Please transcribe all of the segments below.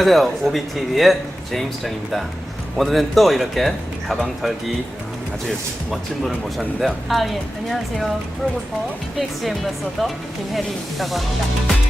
안녕하세요. 오비TV의 제임스 장입니다. 오늘은 또 이렇게 가방 털기 아주 멋진 분을 모셨는데요. 아, 예. 안녕하세요. 프로골퍼 PX 엠버서더 김혜리라고 합니다.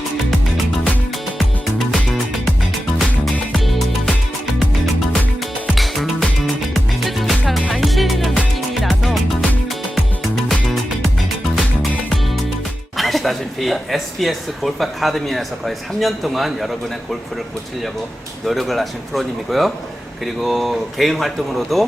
아시다시피 SBS 골프 아카데미에서 거의 3년 동안 여러분의 골프를 고치려고 노력을 하신 프로님이고요. 그리고 개인 활동으로도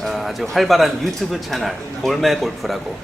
어, 아주 활발한 유튜브 채널 볼메 골프라고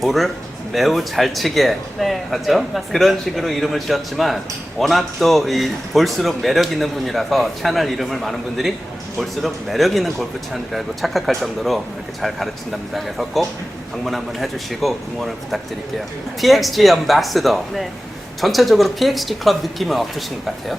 볼을 매우 잘 치게 네, 맞죠? 네. 그런 식으로 이름을 지었지만 워낙 또 이 볼수록 매력 있는 분이라서 채널 이름을 많은 분들이 볼수록 매력 있는 골프 채널이라고 착각할 정도로 이렇게 잘 가르친답니다. 그래서 꼭 방문 한번 해주시고 응원을 부탁드릴게요. PXG Ambassador. 네. 전체적으로 PXG 클럽 느낌은 어떠신 것 같아요?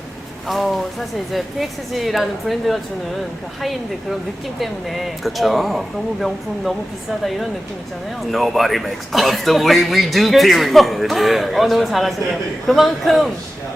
어, 사실 이제 PXG라는 브랜드가 주는 그 하이엔드 그런 느낌 때문에 그쵸. 어, 너무 명품, 너무 비싸다 이런 느낌 있잖아요. Nobody makes clubs the way we do, 그렇죠. period. 예, 어, 너무 그렇죠. 잘하시네요. 그만큼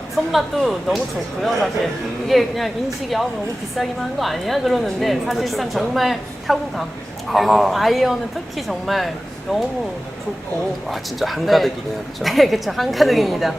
손맛도 너무 좋고요, 사실. 음. 이게 그냥 인식이 아, 너무 비싸기만 한 거 아니야? 그러는데 음, 사실상 그렇죠, 그렇죠. 정말 타구감. 그리고 아. 아이언은 특히 정말 너무 좋고. 와 진짜 한가득이네요, 그렇죠? 네, 그렇죠. 한가득입니다.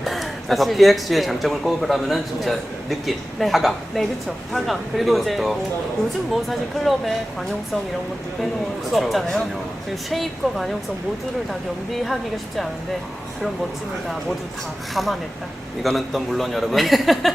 그래서 사실, PXG의 네. 장점을 꼽으라면은 진짜 느낌, 네. 타감. 네, 그렇죠. 타감. 그리고, 그리고 이제 또- 뭐 요즘 뭐 사실 클럽의 관용성 이런 것도 빼놓을 수 그렇죠. 없잖아요. 그리고 쉐입과 관용성 모두를 다 겸비하기가 쉽지 않은데 그런 멋짐을 다 모두 다 담아냈다. 이거는 또 물론 여러분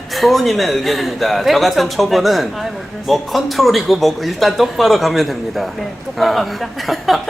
프로님의 의견입니다. 네, 저 같은 그렇죠. 초보는 네. 아이, 뭐 그럴 수 뭐 컨트롤이고 뭐 일단 똑바로 가면 됩니다. 네, 똑바로 아. 갑니다.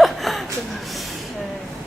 네.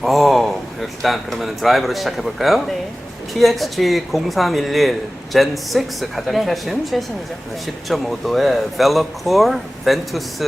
오, 일단 그러면 드라이버로 시작해 볼까요? 네. PXG 0311 Gen 6 가장 네, 최신 최신이죠. 네. 10.5도의 Velocore Ventus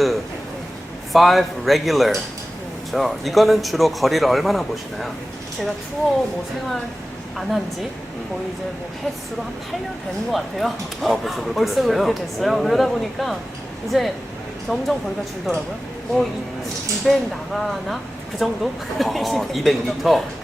5 Regular. 그렇죠. 이거는 주로 거리를 얼마나 보시나요? 제가 투어 뭐 생활 안 한지 음. 거의 이제 뭐 횟수로 한 8년 되는 것 같아요. 아, 벌써 그렇게 벌써 됐어요? 그렇게 됐어요. 오. 그러다 보니까 이제 점점 거리가 줄더라고요. 뭐 이- 200 나가나? 그 정도? 아, 200m.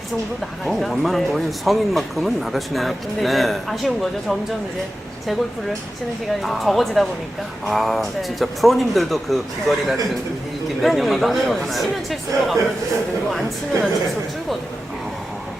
그 정도 어, 나가니까. 웬만한 네. 거의 성인만큼은 나가시네요. 아, 근데 네. 이제 아쉬운 거죠. 점점 이제 재골프를 치는 시간이 좀 아. 적어지다 보니까. 아, 네. 진짜 프로님들도 그 비거리 같은 이게 몇 그럼요. 년마다 이거는 하나요? 치면 칠수록 아무래도 좀 늘고 안 치면 안 칠수록 줄거든요.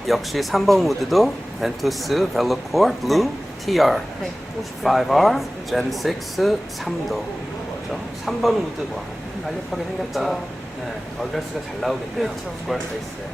역시 3번 우드도 벤투스 벨로코어 블루 TR 네, 50g. 5R 젠6 3도 그렇죠? 3번 우드 와 날렵하게 생겼다 그렇죠. 네, 어드레스가 잘 나오겠네요 그렇죠. 스퀘어 페이스에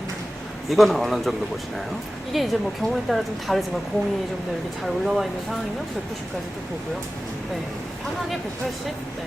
이거는 어느 정도 보시나요? 이게 이제 뭐 경우에 따라 좀 다르지만 공이 좀 더 이렇게 잘 올라와 있는 상황이면 190까지도 보고요. 네, 편하게 180. 네.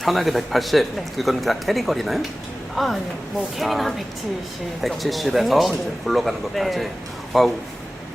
편하게 180 네. 그건 다 캐리거리나요? 아 아니요, 뭐 캐리는 아, 한 170. 170에서 165. 이제 굴러가는 것까지 네. 와,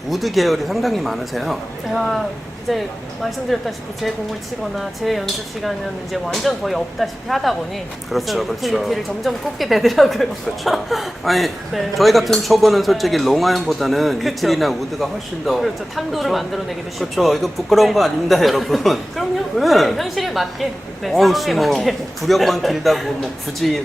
우드 계열이 상당히 많으세요 제가 이제 말씀드렸다시피 제 공을 치거나 제 연습 시간은 이제 완전 거의 없다시피 하다 보니 그렇죠, 그래서 그렇죠. 유틸리티를 점점 꼽게 되더라고요. 그렇죠. 아니 네. 저희 같은 초보는 솔직히 롱아이언보다는 그쵸. 유틸이나 우드가 훨씬 더 그렇죠. 탐도를 그쵸? 만들어내기도 쉽고. 그렇죠. 이거 부끄러운 네. 거 아닙니다, 여러분. 그럼요. 네. 네, 현실에 맞게, 네, 어우, 상황에 뭐 맞게. 구력만 길다고 뭐 굳이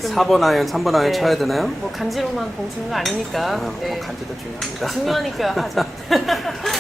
4번 아이언, 3번 아이언 네. 쳐야 되나요? 뭐 간지로만 공 치는 거 아니니까. 아, 뭐 네. 간지도 중요합니다. 중요하니까 하죠.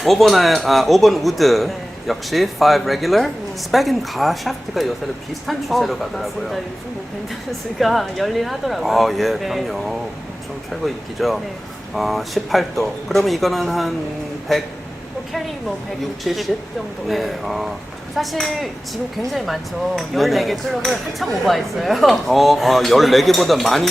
5번 아이언, 아, 5번 우드 네. 음. 역시 5 레귤러. 스펙은 가 샤프트가 요새는 비슷한 추세로 어, 가더라고요. 맞습니다. 요즘 뭐 벤탄스가 열일하더라고요. 아, 예, 네. 그럼요. 좀 최고 인기죠. 네. 아, 18도. 그러면 이거는 한 100, 뭐 캐리 뭐 6, 160 70 정도. 네. 네. 어, 사실 지금 굉장히 많죠. 네네. 14개 클럽을 한참 오버했어요. 어, 어 14개보다 많이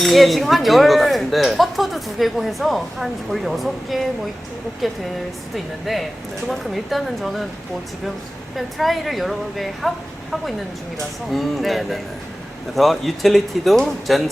예, 지금 한 느끼는 것 열, 같은데. 퍼터도 두 개고 해서 한 16개, 뭐 7개 될 수도 있는데, 네. 그만큼 일단은 저는 뭐 지금 그냥 트라이를 여러 개 하, 하고 있는 중이라서. 음, 네, 네네네. 네. 그래서 유틸리티도 젠 6,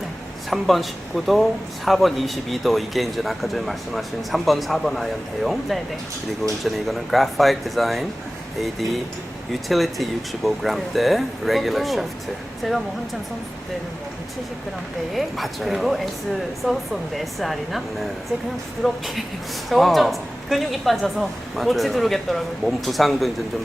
네. 3번 19도, 4번 22도 이게 이제 아까 전에 말씀하신 3번, 4번 아이언 대용. 네, 네. 그리고 이제는 이거는 그래파이트 디자인 AD 유틸리티 65g대 레귤러 이것도 샤프트. 제가 뭐 한참 선수 때는 뭐 70g대에 맞아요. 그리고 S 썼었는데 SR이나 네. 이제 그냥 부드럽게 점점 아. 근육이 빠져서 못 맞아요. 치도록겠더라고요. 몸 부상도 이제 좀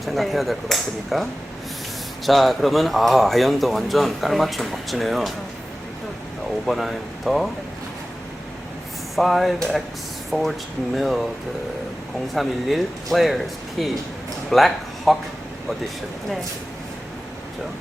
생각해야 네. 될것 같으니까. 자, 그러면 아, 아이언도 완전 깔맞춤 멋지네요. 어, 5번 아이언부터 5X Forged Mill 그0311 Players P Black Hawk 어디션. 네. 그렇죠?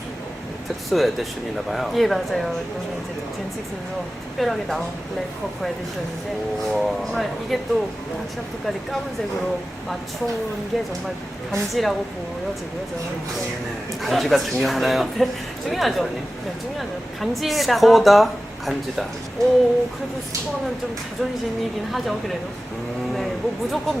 특수 에디션이나 봐요. 예, 맞아요. 이거는 이제 젠식스에서 특별하게 나온 블랙 커커 에디션인데 우와. 정말 이게 또 샤프트까지 까만색으로 맞춘 게 정말 간지라고 보여지고요. 저는 음, 간지가 중요하나요? 중요하죠. 네. 네, 중요하죠. 간지에다가 스코다, 간지다. 오, 그래도 스코어는 좀 자존심이긴 하죠. 그래도. 음. 네, 뭐 무조건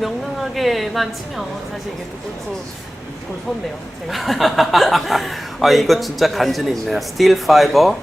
명랑하게만 치면 사실 이게 또 골프 골퍼인데요. 제가. 아 이거 진짜 네. 간지는 있네요. 스틸 파이버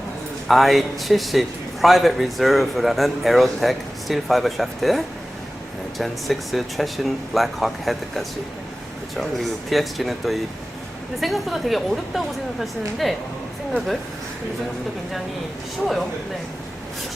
i70 Private Reserve라는 에로텍 스틸 파이버 샤프트 젠6 최신 블랙호크 헤드까지 그렇죠. 그리고 PXG는 또 이 근데 생각보다 되게 어렵다고 생각하시는데 생각을 생각보다 굉장히 쉬워요. 네.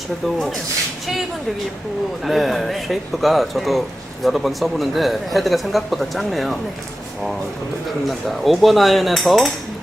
그래도. 쉐입은 되게 예쁘고 네 나긋한데 쉐이프가 저도 여러 번 써보는데 네. 헤드가 생각보다 작네요. 네. 어 이것도 탐난다. 5번 아이언에서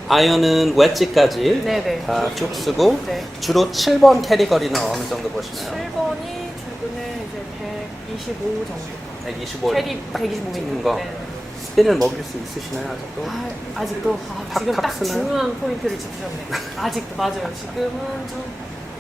아이언은 웨지까지 네네. 다 쭉 쓰고 네. 주로 7번 캐리 거리는 어느 정도 보시나요? 7번이 최근에 이제 125 정도. 125. 캐리 딱 125m. 찍는 거. 네. 스핀을 먹일 수 있으시나요 아직도? 아, 아직도 아, 탁, 지금 탁 딱 쓰나요? 중요한 포인트를 짚으셨네. 아직도 맞아요. 지금은 좀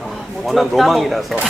아, 뭐 워낙 들었다 로망이라서. 먹-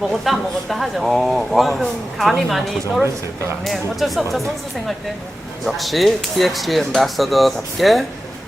먹었다 안 먹었다 하죠. 어, 그만큼 감이 많이 될까? 때문에 어쩔 수 없죠 선수 생활 때. 역시 TXG 앰바서더답게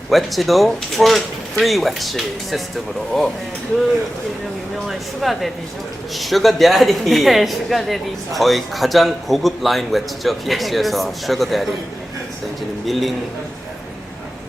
웨지도 풀 3 웨지 시스템으로 네, 그 일명 유명한 슈가 데디죠. 슈가 데디 네, 슈가 데디. 거의 가장 고급 라인 웨지죠 네, PXG에서 그렇습니다. 슈가 데디 그래서 이제는 밀링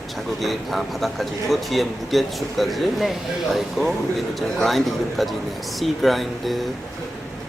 자국이 다 바닥까지 있고 뒤에 무게추까지 네. 다 있고 여기는 이제 그라인드 이름까지 있네요 C 그라인드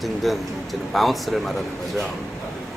등등 이제는 바운스를 말하는 거죠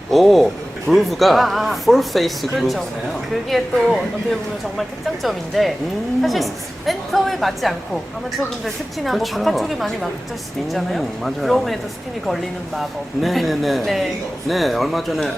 오 그루브가 아, 아. 풀 페이스 그렇죠. 그루브네요 그게 또 어떻게 보면 정말 특장점인데 음. 사실 센터에 맞지 않고 아마추어분들 특히나 그렇죠. 뭐 바깥쪽에 많이 맞을 수도 있잖아요. 음, 맞아요. 그럼에도 스핀이 걸리는 마법. 네네네. 네. 네, 얼마 전에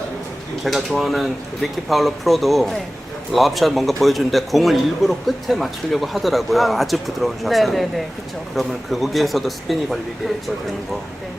제가 좋아하는 그 리키 파울러 프로도 네. 럽샷 뭔가 보여주는데 공을 일부러 끝에 맞추려고 하더라고요. 아. 아. 주 부드러운 샷은. 네네네, 그렇죠. 그러면 그 거기에서도 스핀이 걸리게 그렇죠. 되는 거. 네.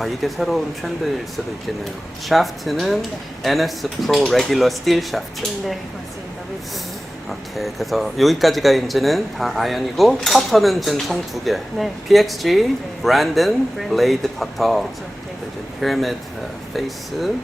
아 이게 새로운 트렌드일 수도 있겠네요. 샤프트는 NS Pro Regular Steel 샤프트. 네, 맞습니다. 웨이트는. 오케이. 그래서 여기까지가 이제는 다 아이언이고 퍼터는 지금 총 두 개. 네. PXG, 네. 브랜든, 브랜든. 블레이드 퍼터. 그쵸, 네. 이제 피라미드 어, 페이스.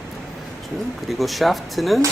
그리고 샤프트는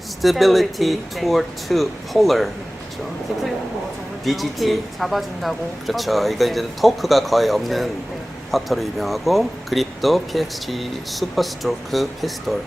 Stability Stability, 네. Tour 2 Polar. 거 정말 DGT. 정확히 잡아준다고. 그렇죠. 하고, 이거 네. 이제 토크가 거의 없는 네, 네. 퍼터로 유명하고 그립도 PXG 슈퍼 스트로크 피스톨.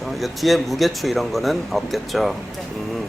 그렇죠. 이 뒤에 무게추 이런 거는 없겠죠. 네. 음.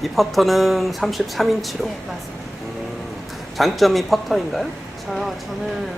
이 퍼터는 33인치로. 네, 맞습니다. 음. 장점이 퍼터인가요? 저요, 저는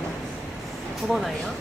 9번 아이요.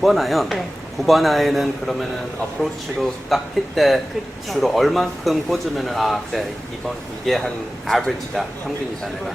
9번 아이언. 네. 9번 아이는 그러면은 어프로치로 딱필때 그쵸. 주로 얼만큼 꽂으면은 아, 그래 이번 이게 한 아버지다 평균이다 내가.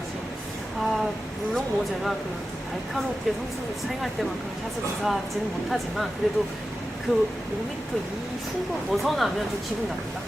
아, 물론 뭐 제가 그 날카롭게 선수 사용할 때만큼 샷을 구사하지는 못하지만 그래도 그 5m 이후로 벗어나면 좀 기분 나쁘다.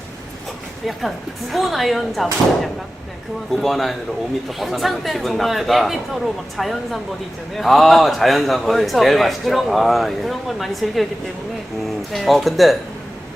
약간 9번 아이언 잡으면 약간 네, 그만큼 9번 아이언으로 5m 한창 벗어나면 때는 기분 정말 나쁘다. 1m로 막 자연산 버디 있잖아요. 아 자연산 거리 그렇죠. 제일 네, 맛있죠. 그런 거 아, 예. 그런 걸 많이 즐겼기 때문에. 음. 네. 어 근데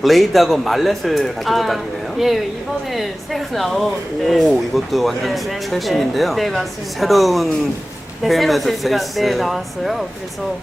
블레이드하고 말렛을 가지고 아, 다니네요. 예, 이번에 새로 나온 네. 오 이것도 완전 네, 네, 최신인데요. 네, 네, 맞습니다. 새로운 네, 새로 피라미드 제지가 페이스 네, 나왔어요. 그래서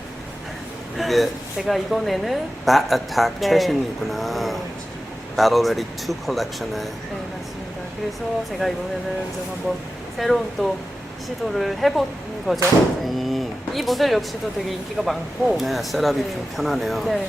이게 제가 이번에는 bat attack 네. 최신이구나. 네. Battle Ready 2 컬렉션에 네, 맞습니다. 그래서 제가 이번에는 좀 한번 새로운 또 시도를 해본 거죠. 네. 음. 이 모델 역시도 되게 인기가 많고, 네 셋업이 네. 좀 편하네요. 네,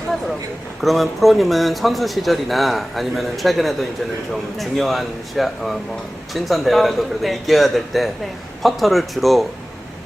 편하더라고요. 그러면 프로님은 선수 시절이나 아니면은 최근에도 이제는 좀 네. 중요한 시합, 어, 뭐 친선 대회라도 아, 그래도 네. 이겨야 될 때 네. 퍼터를 주로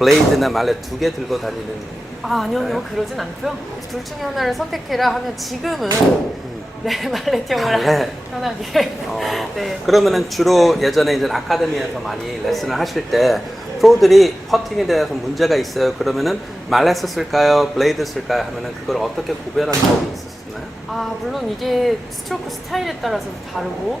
블레이드나 말렛 두개 들고 다니는. 아, 아니요, 아니요, 네. 그러진 않고요. 둘 중에 하나를 선택해라 하면 지금은 음. 네, 말레팅을 말레. 편하게. 어, 네. 그러면은 주로 예전에 이제 아카데미에서 많이 레슨을 하실 때 프로들이 퍼팅에 대해서 문제가 있어요. 그러면은 말렛을 쓸까요, 블레이드 쓸까요 하면은 그걸 어떻게 구별하는 법이 있었나요? 아, 물론 이게 스트로크 스타일에 따라서 다르고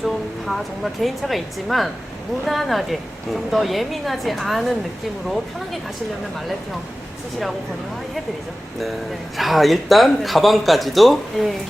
좀 다 정말 개인차가 있지만 무난하게 음. 좀더 예민하지 않은 느낌으로 편하게 가시려면 말레트형 쓰시라고 권유해드리죠. 네. 네. 자 일단 네. 가방까지도 예.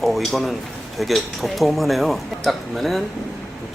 어 이거는 되게 도톰하네요. 딱 보면은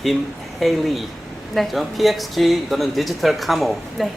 김헤일리. 네. 그죠? PXG 이거는 디지털 카모 네.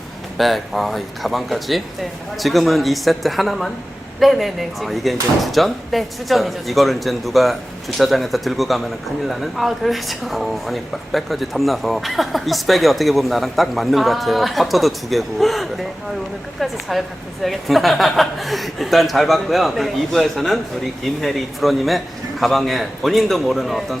백. 아, 이 가방까지. 네. 지금은 이 세트 하나만. 네네네. 아, 지금. 이게 이제 주전. 네, 주전이죠. 자, 이거를 이제 누가 주차장에서 들고 가면은 큰일 나는. 아, 그렇죠. 어, 아니 백- 백까지 탐나서 이 스펙이 어떻게 보면 나랑 딱 맞는 것 아. 같아요. 파터도 두 개고. 그래서. 네. 아, 오늘 끝까지 잘 있어야겠다. 일단 잘 봤고요. 네. 그럼 2부에서는 우리 김혜리 프로님의 가방에 본인도 모르는 네. 어떤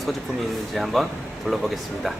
소지품이 있는지 한번 둘러보겠습니다.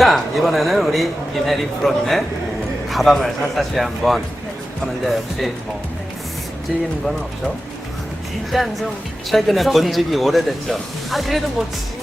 자, 이번에는 우리 김혜리 프로님의 가방을 샅샅이 한번 하는데 역시 뭐 찔리는 건 없죠? 일단 좀. 최근에 무섭네요. 본 적이 오래됐죠? 아, 그래도 뭐, 지...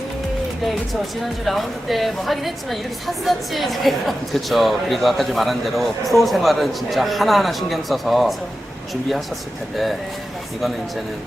네, 그쵸. 지난주 라운드 때 뭐 하긴 했지만 이렇게 샅샅이 제가. 그렇죠. 그리고 아까 좀 말한 대로 프로 생활은 진짜 하나하나 신경 써서 그쵸. 준비하셨을 텐데. 이거는 이제는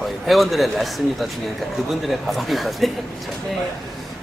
거의 회원들의 레슨이다 중에 그러니까 그분들의 가방이다 중에. 네.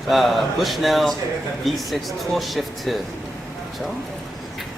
자, 부시넬 B6 투어 시프트 그렇죠?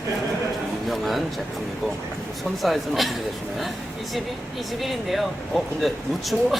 좀 유명한 제품이고 손 사이즈는 어떻게 되시나요? 21, 21인데요. 어, 근데 우측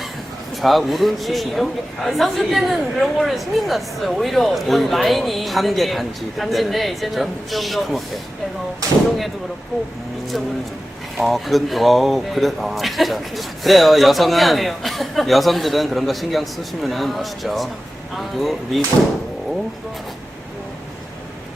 좌우를 이 쓰시나요? 상주 때는 그런 거를 신경 안 썼어요. 오히려 이런 오히려 라인이 한계 있는 게 간지, 그때는. 간지인데 이제는 그죠? 좀더 시커멓게. 뭐 운동에도 그렇고 이쪽으로 좀 어, 그런, 와 네. 그래, 아, 진짜. 그래요, 좀 여성은. 여성들은 그런 거 신경 쓰시면은 멋있죠. 아, 그리고 네. 리보,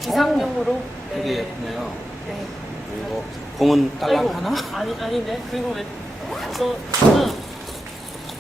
기상용으로 되게 예쁘네요. 네. 그리고 공은 딸랑 아이고, 하나? 아니 아닌데 그리고 왜 저, 저는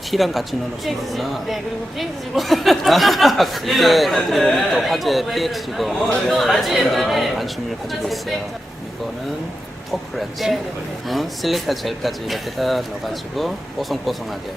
T랑 같이 PXG 거구나. 네 그리고 PXG고 아, 그게 어떻게 보면 또 화제 PX고 어. 사람들이 많이 관심을 가지고 있어요. 이거는 토크렌치, 네, 네, 네. 응? 실리카 젤까지 이렇게 다 넣어가지고 뽀송뽀송하게.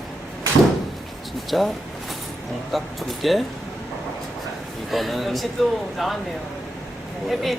진짜 딱 두 개. 이거는 역시 또 나왔네요. 네, 햇빛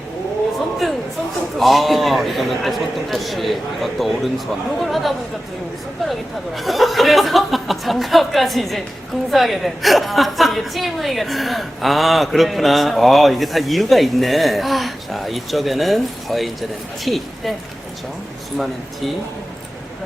손등 손등 토시. 아 이거는 또 손등토시. 이것도 오른손. 이걸 하다 보니까 또 여기 손가락이 타더라고요. 그래서 장갑까지 이제 공사하게 된. 아, 좀 이게 TMI 같지만. 아 그렇구나. 네, 참. 어 이게 다 이유가 있네. 아. 자 이쪽에는 거의 이제는 T. 네. 그렇죠? 수많은 T,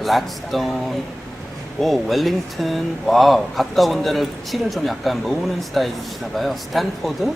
락스톤, 오 웰링턴, 와우 갔다 온 데를 T를 좀 약간 모으는 스타일이시나 봐요. 스탠포드?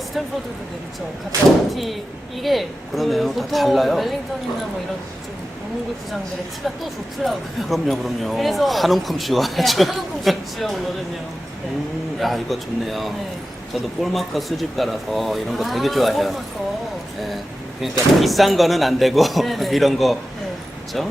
스탠포드도 되겠죠. 갔다 온 티. 이게 그러네요. 그다 보통 달라요. 웰링턴이나 뭐 이런 좀 농구 구장들의 티가 또 좋더라고요. 그럼요, 그럼요. 그래서- 한 움큼 네, 지워야죠. 한 움큼씩 지어 오거든요. 네. 음, 야 이거 좋네요. 네. 저도 볼마커 수집가라서 이런 거 되게 아, 좋아해요. 어, 예, 그러니까 비싼 거는 안 되고 네네. 이런 거 네. 그렇죠?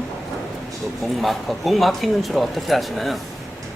또공 마커, 공 마킹은 주로 어떻게 하시나요?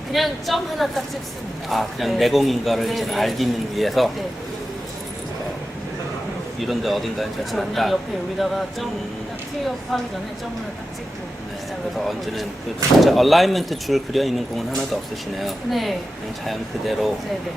그냥 점 하나 딱 찍습니다. 아 그냥 네. 내공인 거를 네, 이제 네. 알기 위해서 네. 이런 데 어딘가에 이제 그냥 한다. 옆에 여기다가 점 음. 딱 티업 하기 전에 점 하나 딱 찍고 네, 시작을 그래서 얹는 그 진짜 얼라이먼트 줄 그려 있는 공은 하나도 없으시네요. 네. 그냥 자연 그대로. 네 네.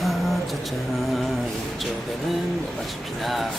아, 짜잔. 이쪽에는 뭐가 집히나.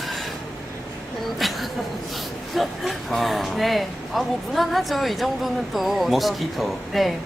아, 네. 아, 뭐 무난하죠. 이 정도는 또. 어떤- 모스키토. 네.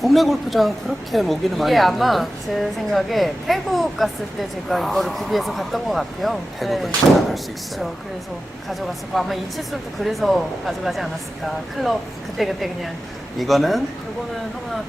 국내 골프장 그렇게 모기는 많이 이게 아마 없는데 제 생각에 태국 갔을 때 제가 이거를 구비해서 갔던 것 같아요. 태국은 네. 시작할 수 있어요. 그렇죠. 그래서 가져갔었고 아마 이 칫솔도 그래서 가져가지 않았을까. 클럽 그때 그때 그냥. 이거는 이거는 하나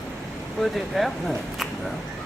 보여드릴까요? 네. 뭐예요?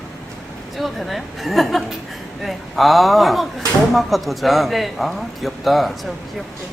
찍어도 되나요? 음. 네. 아, 폴마커. 폴마커 도장. 네, 네. 아, 귀엽다. 그렇죠. 귀엽게.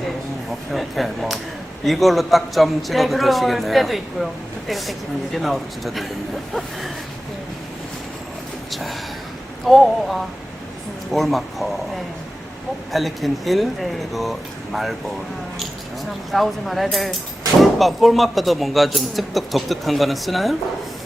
네. 음, 오케이, 오케이. 뭐 이걸로 딱 점 네, 찍어도 그럴 되시겠네요. 때도 있고요. 그때 그때 음, 기분. 이게 나와도 진짜 되겠네요. 네. 자, 어, 어, 아. 음, 폴마커, 네. 어? 펠리킨 힐, 네. 그리고 말본. 아, 참 나오지 말아야 될. 폴마, 볼마커도 뭔가 좀 특특 독특한 거는 쓰나요?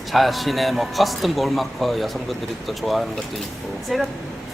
자신의 뭐 커스텀 볼마커 여성분들이 또 좋아하는 것도 있고. 제가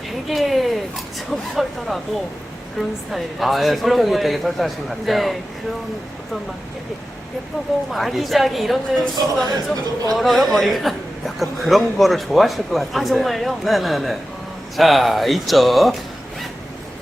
되게 좀 털털하고 그런 스타일이에요. 아, 예, 사실 그런 성격이 거에- 되게 털털하신 것 같아요. 네, 그런 어떤 막 예- 예쁘고 막 아기자기. 아기자기 이런 느낌과는 좀 멀어요, 거리가. 약간 그런 거를 좋아하실 것 같은데. 아, 정말요? 네네네. 아, 자, 이쪽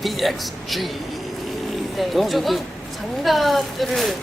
BXG. 네, 또 이쪽은 장갑들을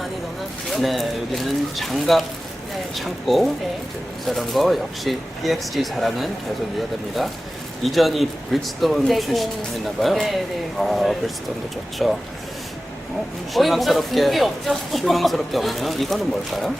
많이 넣어놨고요. 네, 여기는 장갑 네. 창고. 네. 이런 거 역시 PXG 사랑은 계속 이어됩니다. 이전이 브릿스톤 네, 출신이었나 봐요. 네, 네. 아, 네. 브릿스톤도 좋죠. 어, 거의 둔게 실망스럽게 없죠? 실망스럽게 없네요. 이거는 뭘까요?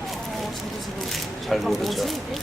어, 저도 지금 잘 아, 모르죠. 뭐지, 이게?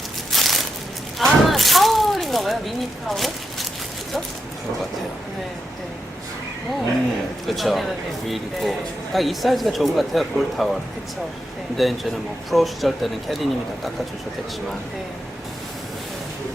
아 타월인가 봐요 미니 타월 그죠? 그런 것 같아요. 네, 네. 오, 음, 그렇죠. 그리고 네. 딱이 사이즈가 좋은 것 같아요. 볼 타월. 그쵸. 네. 근데 이제는 뭐 프로 시절 때는 캐디님이 다 닦아주셨겠지만 네.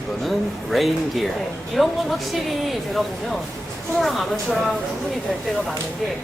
이거는 레인 기어. 네. 이런 건 확실히 제가 보면 프로랑 아마추어랑 구분이 될 때가 많은 게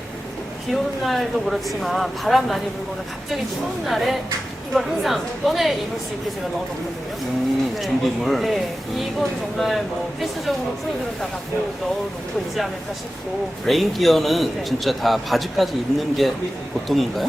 비 오는 날도 그렇지만 바람 많이 불거나 갑자기 추운 날에 이걸 항상 꺼내 입을 수 있게 제가 넣어놓거든요. 음, 네. 준비물. 네, 이건 정말 뭐 필수적으로 프로들은 다 갖고 넣어놓고 있지 않을까 싶고. 레인 기어는 네. 진짜 다 바지까지 입는 게 보통인가요?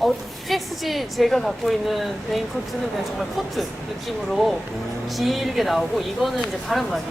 어, PXG 제가 갖고 있는 레인 코트는 그냥 정말 코트 느낌으로 음. 길게 나오고 이거는 이제 바람 많이.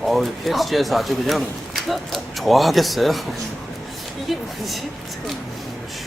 어, PXG에서 아주 그냥 좋아하겠어요. 이게 뭐지?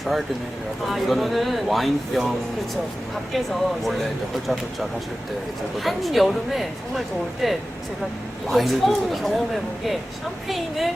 샤르네라고 아, 이거는 와인병 그렇죠. 밖에서 이제 원래 이제 헐짝헐짝 하실 때 들고 한 다니시죠. 여름에 정말 더울 때 제가 이거 와인을 처음 들고 다녀요? 경험해 본 게 샴페인을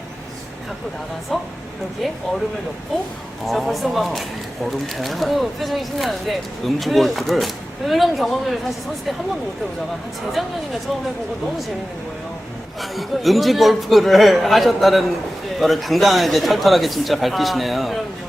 갖고 나가서 여기에 얼음을 넣고 제가 아, 벌써 막 얼음팩. 그 표정이 신나는데 음주 그- 골프를 그런 경험을 사실 선수 때 한 번도 못 해보다가 한 재작년인가 처음 해보고 너무 재밌는 거예요. 아, 이거, 음지 이거는- 골프를 네. 하셨다는 네. 거를 당당하게 털털하게 진짜 밝히시네요. 아, 그럼요.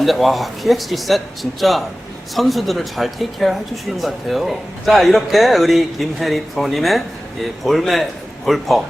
네. 근데 와 PXG 셋 진짜 선수들을 잘 테이크케어 해주시는 것 같아요. 네. 자 이렇게 우리 김혜리 프로님의 이 볼매 골퍼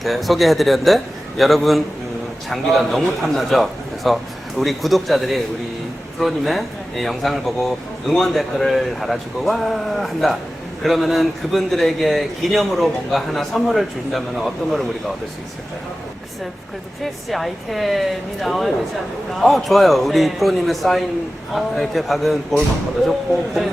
이렇게 소개해드렸는데 여러분 음, 장비가 너무 탐나죠. 그래서 우리 구독자들이 우리 프로님의 이 영상을 보고 응원 댓글을 달아주고 와 한다. 그러면은 그분들에게 기념으로 뭔가 하나 선물을 준다면 어떤 거를 우리가 얻을 수 있을까요? 글쎄, 그래도 PXG 아이템이 나와야 되지 않을까. 아 좋아요. 우리 네. 프로님의 사인 아, 어. 이렇게 박은 볼 바꿔도 좋고 네, 네,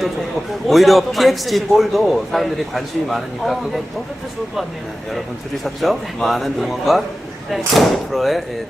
좋고 네. 오히려 모자도 PXG. 볼도 네. 사람들이 관심이 많으니까 어, 네. 그것도 그것도 좋을 것 같네요. 네, 네. 여러분 들으셨죠? 많은 응원과 네. 프로의 예,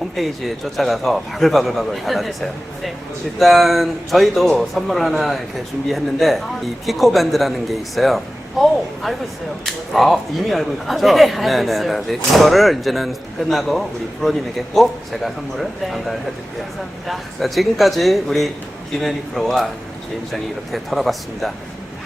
홈페이지에 쫓아가서 바글바글바글 달아주세요. 네. 일단 저희도 선물을 하나 이렇게 준비했는데 이 피코 밴드라는 게 있어요. 어, 알고 있어요. 네. 아 이미 알고 있죠? 아, 네, 알고 있어요. 네. 이거를 이제는 끝나고 우리 프로님에게 꼭 제가 선물을 네. 전달해드릴게요. 감사합니다. 자, 지금까지 우리 김현희 프로와 제임장이 이렇게 털어봤습니다.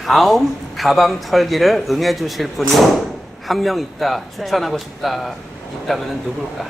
다음 가방 털기를 응해주실 분이 한 명 있다, 네. 추천하고 싶다, 있다면 누굴까?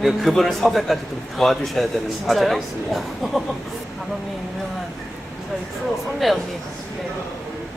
그리고 그분을 섭외까지 좀 도와주셔야 되는 과제가 있습니다. 아노미 유명한 저희 프로 선배 언니. 네.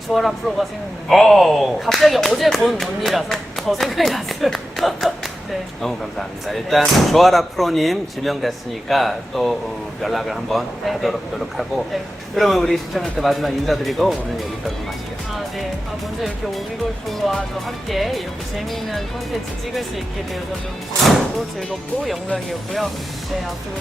조아라 프로가 생각나요. 오! 갑자기 어제 본 언니라서 더 생각이 났어요. 네. 너무 감사합니다. 일단 조아라 프로님 지명됐으니까 또 어, 연락을 한번 네, 하도록 네. 노력하고 네. 그러면 우리 시청자 때 마지막 인사드리고 오늘 여기서 좀 마치겠습니다. 아, 네. 아, 먼저 이렇게 오비골프와 또 함께 이렇게 재미있는 콘텐츠 찍을 수 있게 되어서 좀 재밌고 즐겁고 영광이었고요. 네, 앞으로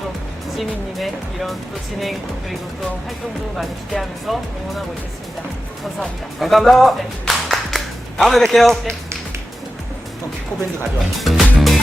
또 지민님의 이런 또 진행 그리고 또 활동도 많이 기대하면서 응원하고 있겠습니다. 감사합니다. 감사합니다. 네. 다음에 뵐게요. 네. 형 피코밴드 가져와.